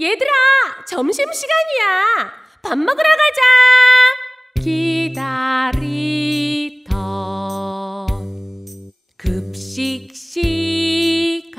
얘들아, 점심시간이야. 밥 먹으러 가자. 기다리던 급식 시간.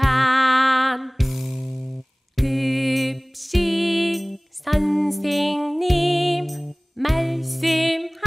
급식 선생님 말씀하신다.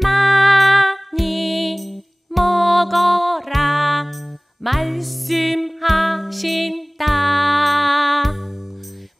많이 먹어라. 말씀하 신다.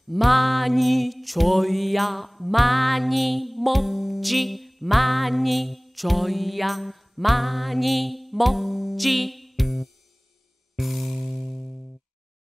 많이 줘야 많이 먹지. 많이 줘야 많이 먹지.